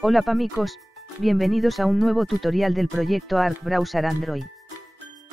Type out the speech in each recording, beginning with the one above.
Hola Pamicos, bienvenidos a un nuevo tutorial del proyecto Arc Browser Android.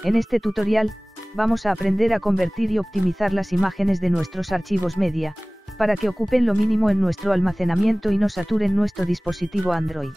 En este tutorial, vamos a aprender a convertir y optimizar las imágenes de nuestros archivos media, para que ocupen lo mínimo en nuestro almacenamiento y no saturen nuestro dispositivo Android.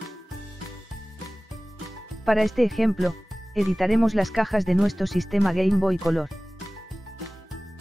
Para este ejemplo, editaremos las cajas de nuestro sistema Game Boy Color.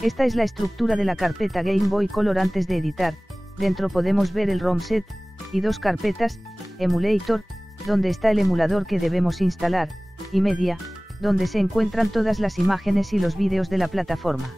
Esta es la estructura de la carpeta Game Boy Color antes de editar, dentro podemos ver el ROM set, y dos carpetas, Emulator, donde está el emulador que debemos instalar, y Media, donde se encuentran todas las imágenes y los vídeos de la plataforma.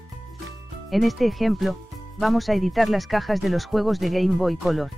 En este ejemplo, vamos a editar las cajas de los juegos de Game Boy Color.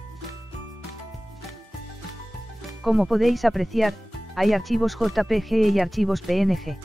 Como podéis apreciar, hay archivos JPG y archivos PNG.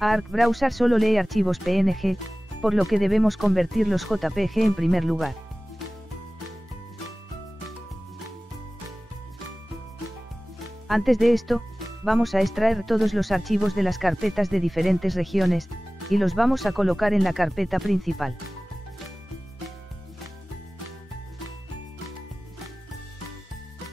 Arc Browser solo lee archivos PNG, por lo que debemos convertir los JPG en primer lugar. Antes de esto, vamos a extraer todos los archivos de las carpetas de diferentes regiones, y los vamos a colocar en la carpeta principal.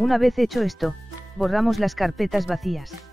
Una vez hecho esto, borramos las carpetas vacías.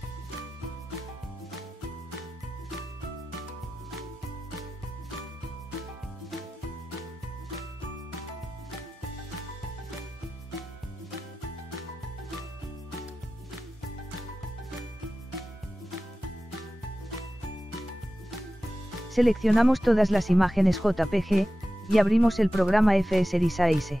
Seleccionamos todas las imágenes JPG, y abrimos el programa FS Resize.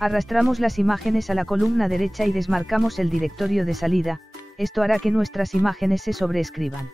Arrastramos las imágenes a la columna derecha y desmarcamos el directorio de salida, esto hará que nuestras imágenes se sobreescriban.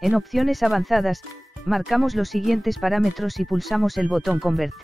En opciones avanzadas, marcamos los siguientes parámetros y pulsamos el botón Convert.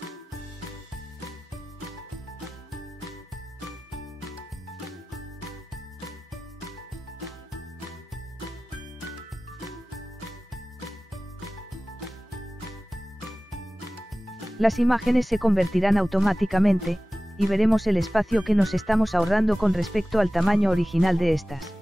Las imágenes se convertirán automáticamente, y veremos el espacio que nos estamos ahorrando con respecto al tamaño original de estas.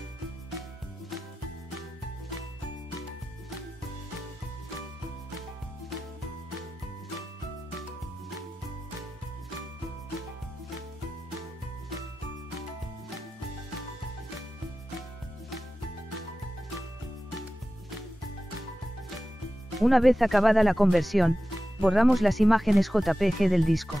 Una vez acabada la conversión, borramos las imágenes JPG del disco.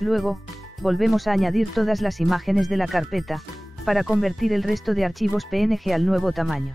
Luego, volvemos a añadir todas las imágenes de la carpeta, para convertir el resto de archivos PNG al nuevo tamaño.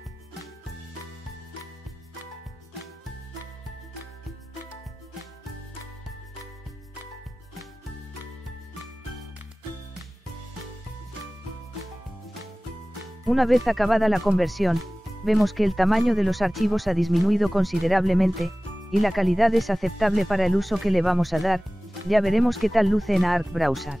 Una vez acabada la conversión, vemos que el tamaño de los archivos ha disminuido considerablemente, y la calidad es aceptable para el uso que le vamos a dar, ya veremos qué tal luce en Arc Browser.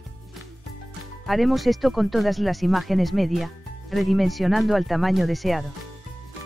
Haremos esto con todas las imágenes media, redimensionando al tamaño deseado.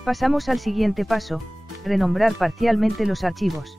Pasamos al siguiente paso, renombrar parcialmente los archivos.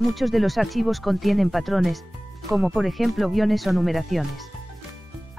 Muchos de los archivos contienen patrones, como por ejemplo guiones o numeraciones.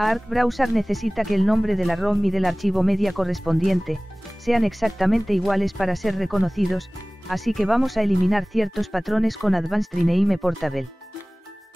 Arc Browser necesita que el nombre de la ROM y del archivo media correspondiente, sean exactamente iguales para ser reconocidos, así que vamos a eliminar ciertos patrones con Advanced Rename Portable.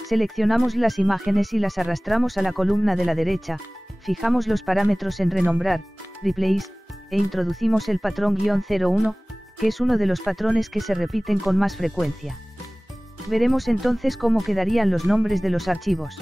Seleccionamos las imágenes y las arrastramos a la columna de la derecha, fijamos los parámetros en renombrar, replace, e introducimos el patrón "-01", que es uno de los patrones que se repiten con más frecuencia. Veremos entonces cómo quedarían los nombres de los archivos.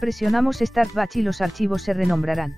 Presionamos Start Batch y los archivos se renombrarán.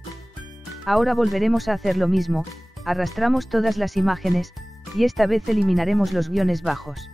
Ahora volveremos a hacer lo mismo, arrastramos todas las imágenes, y esta vez eliminaremos los guiones bajos.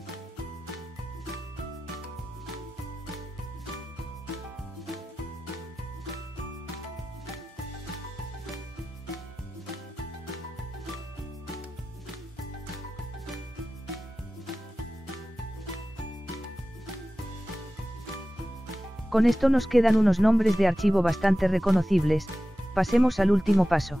Con esto nos quedan unos nombres de archivo bastante reconocibles, pasemos al último paso.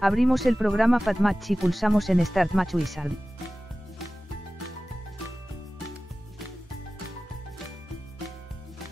Abrimos el programa FatMatch y pulsamos en Start Match Wizard.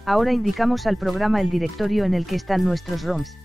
Ahora indicamos al programa el directorio en el que están nuestros ROMs.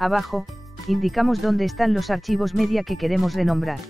Abajo, indicamos dónde están los archivos media que queremos renombrar.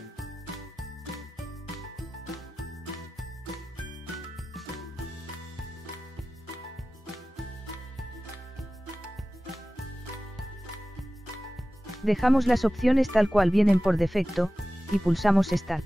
Dejamos las opciones tal cual vienen por defecto, y pulsamos Start.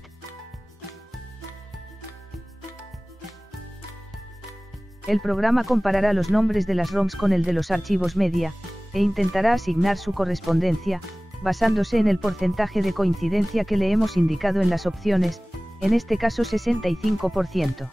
El programa comparará los nombres de las ROMs con el de los archivos media, e intentará asignar su correspondencia, basándose en el porcentaje de coincidencia que le hemos indicado en las opciones, en este caso 65%.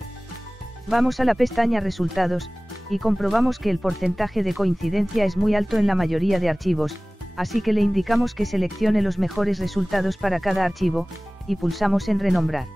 Vamos a la pestaña Resultados, y comprobamos que el porcentaje de coincidencia es muy alto en la mayoría de archivos, así que le indicamos que seleccione los mejores resultados para cada archivo, y pulsamos en Renombrar.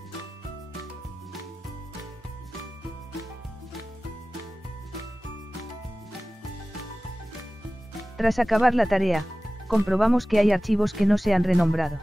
Tras acabar la tarea, comprobamos que hay archivos que no se han renombrado.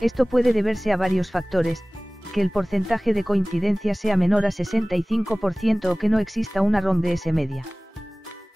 Esto puede deberse a varios factores, que el porcentaje de coincidencia sea menor a 65% o que no exista una ROM de S media.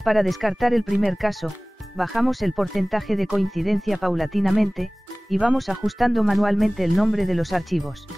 Para descartar el primer caso, bajamos el porcentaje de coincidencia paulatinamente, y vamos ajustando manualmente el nombre de los archivos.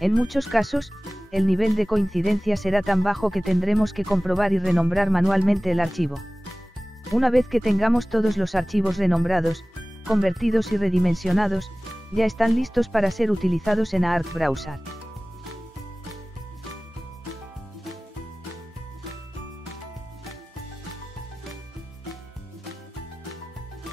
En muchos casos, el nivel de coincidencia será tan bajo que tendremos que comprobar y renombrar manualmente el archivo. Una vez que tengamos todos los archivos renombrados, convertidos y redimensionados, ya están listos para ser utilizados en Arc Browser.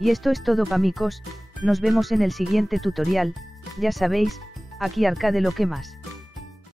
Y esto es todo pamicos, nos vemos en el siguiente tutorial, ya sabéis, aquí arcade lo que más.